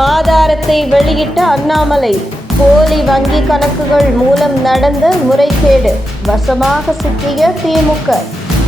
ஆதாரத்தை வெளியிட்ட அண்ணாமலை போலி வங்கி கணக்குகள் மூலம் நடந்த முறைகேடு வசமாக சிக்கிய திமுக.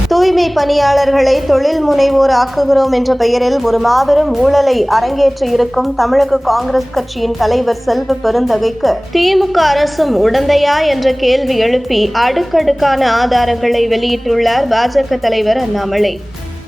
தூய்மை பணியாளர்களை தொழில் முனைவோர் ஆக்குகிறோம் என்ற பெயரில் ஒரு மாபெரும் ஊழலை அரங்கேற்றி இருக்கும் தமிழக காங்கிரஸ் கட்சியின் தலைவர் செல்வ பெருந்தகைக்கு திமுக அரசும் உடந்தையா என்ற கேள்வி எழுப்பி அடுக்கடுக்கான ஆதாரங்களை வெளியிட்டுள்ளார் பாஜக தலைவர் அண்ணாமலை.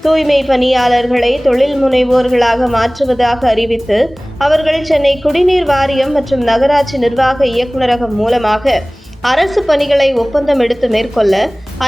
தூய்மை பணியாளர்களை தொழில் முனைவோர்களாக மாற்றுவதாக அறிவித்து அவர்கள் சென்னை குடிநீர் வாரியம் மற்றும் நகராட்சி நிர்வாக இயக்குநரகம் மூலமாக அரசு பணிகளை ஒப்பந்தம் எடுத்து மேற்கொள்ள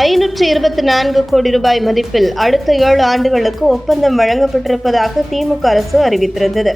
ஐநூற்று இருபத்தி நான்கு கோடி ரூபாய் மதிப்பில் அடுத்த ஏழு ஆண்டுகளுக்கு ஒப்பந்தம் வழங்கப்பட்டிருப்பதாக திமுக அரசு அறிவித்திருந்தது.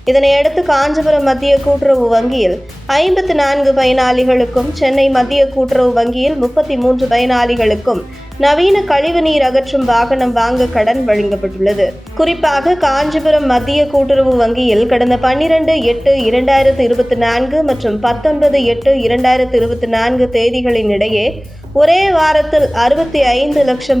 இதனையடுத்து காஞ்சிபுரம் மத்திய கூட்டுறவு வங்கியில் ஐம்பத்து நான்கு பயனாளிகளுக்கும் சென்னை மத்திய கூட்டுறவு வங்கியில் முப்பத்தி மூன்று பயனாளிகளுக்கும் நவீன கழிவுநீர் அகற்றும் வாகனம் வாங்க கடன் வழங்கப்பட்டுள்ளது. குறிப்பாக காஞ்சிபுரம் மத்திய கூட்டுறவு வங்கியில் கடந்த பன்னிரண்டு எட்டு இரண்டாயிரத்து இருபத்தி நான்கு மற்றும் பத்தொன்பது எட்டு இரண்டாயிரத்து இருபத்தி நான்கு தேதிகளின் இடையே ஒரே வாரத்தில் அறுபத்தி ஐந்து லட்சம்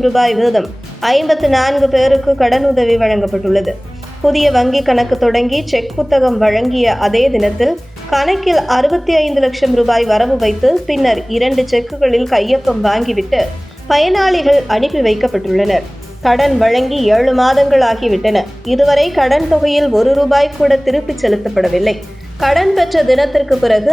ரூபாய் வீதம் ஐம்பத்து நான்கு பேருக்கு கடனுதவி வழங்கப்பட்டுள்ளது. புதிய வங்கி கணக்கு தொடங்கி செக் புத்தகம் வழங்கிய அதே தினத்தில் கணக்கில் அறுபத்தி ஐந்து லட்சம் ரூபாய் வரவு வைத்து பின்னர் இரண்டு செக்குகளில் கையொப்பம் வாங்கிவிட்டு பயனாளிகள் அனுப்பி வைக்கப்பட்டுள்ளனர். கடன் வழங்கி ஏழு மாதங்கள் ஆகிவிட்டன. இதுவரை கடன் தொகையில் ஒரு ரூபாய் கூட திருப்பிச் செலுத்தப்படவில்லை. கடன் பெற்ற தினத்திற்கு பிறகு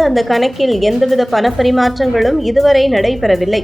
அந்த கணக்கில் எந்தவித பணப்பரிமாற்றங்களும் இதுவரை நடைபெறவில்லை.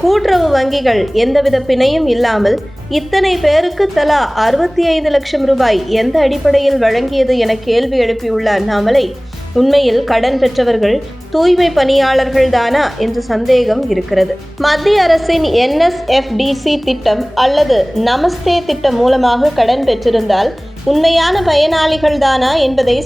கூட்டுறவு வங்கிகள் எந்தவித பிணையும் இல்லாமல் இத்தனை பேருக்கு தலா அறுபத்தி ஐந்து லட்சம் ரூபாய் எந்த அடிப்படையில் வழங்கியது என கேள்வி எழுப்பியுள்ள அண்ணாமலை உண்மையில் கடன் பெற்றவர்கள் தூய்மை பணியாளர்கள் தானா என்ற சந்தேகம் இருக்கிறது. மத்திய அரசின் என்எஸ்எஃப்டிசி திட்டம் அல்லது நமஸ்தே திட்டம் மூலமாக கடன் பெற்றிருந்தால் உண்மையான பயனாளிகள் தானா என்பதை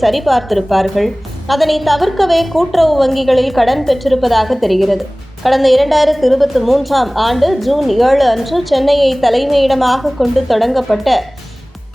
சரிபார்த்திருப்பார்கள். அதனை தவிர்க்கவே கூட்டுறவு வங்கிகளில் கடன் பெற்றிருப்பதாக தெரிகிறது. கடந்த இரண்டாயிரத்தி இருபத்தி மூன்றாம் ஆண்டு ஜூன் ஏழு அன்று சென்னையை தலைமையிடமாக கொண்டு தொடங்கப்பட்ட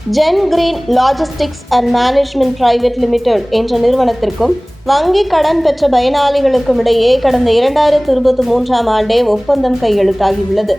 Zen green logistics and management private limited என்ற நிறுவனத்திற்கும் வங்கி கடன் பெற்ற பயனாளிகளுக்கும் இடையே கடந்த இரண்டாயிரத்து இருபத்தி மூன்றாம் ஆண்டே ஒப்பந்தம் கையெழுத்தாகியுள்ளது.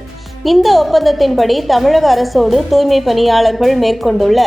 இந்த ஒப்பந்தத்தின்படி தமிழக அரசோடு தூய்மை பணியாளர்கள் மேற்கொண்டுள்ள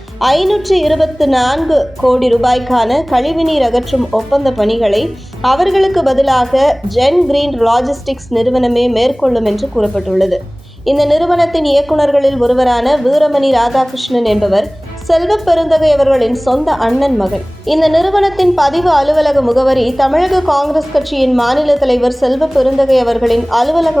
ஐநூற்று இருபத்து நான்கு கோடி ரூபாய்க்கான கழிவுநீர் அகற்றும் ஒப்பந்த பணிகளை அவர்களுக்கு பதிலாக ஜென் கிரீன் லாஜிஸ்டிக்ஸ் நிறுவனமே மேற்கொள்ளும் என்று கூறப்பட்டுள்ளது. இந்த நிறுவனத்தின் இயக்குநர்களில் ஒருவரான வீரமணி ராதாகிருஷ்ணன் என்பவர் செல்வ பெருந்தகை அவர்களின் சொந்த அண்ணன் மகன். இந்த நிறுவனத்தின் பதிவு அலுவலக முகவரி தமிழக காங்கிரஸ் கட்சியின் மாநில தலைவர் செல்வ பெருந்தகை அவர்களின் அலுவலக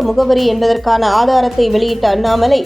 முகவரி என்பதற்கான ஆதாரத்தை வெளியிட்ட அண்ணாமலை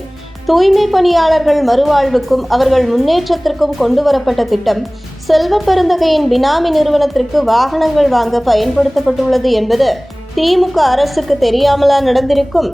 தூய்மை பணியாளர்கள் மறுவாழ்வுக்கும் அவர்கள் முன்னேற்றத்திற்கும் கொண்டுவரப்பட்ட திட்டம் செல்வ பெருந்தகையின் பினாமி நிறுவனத்திற்கு வாகனங்கள் வாங்க பயன்படுத்தப்பட்டுள்ளது என்பது திமுக அரசுக்கு தெரியாமலா நடந்திருக்கும்?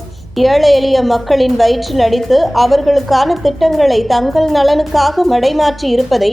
ஏழை எளிய மக்களின் வயிற்றில் அடித்து அவர்களுக்கான திட்டங்களை தங்கள் நலனுக்காக மடைமாற்றி இருப்பதை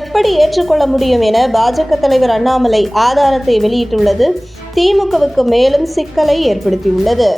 எப்படி ஏற்றுக்கொள்ள முடியும் என பாஜக தலைவர் அண்ணாமலை ஆதாரத்தை வெளியிட்டுள்ளது. திமுகவுக்கு மேலும் சிக்கலை ஏற்படுத்தியுள்ளது.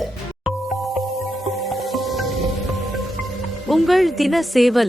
உங்கள் தின சேவல்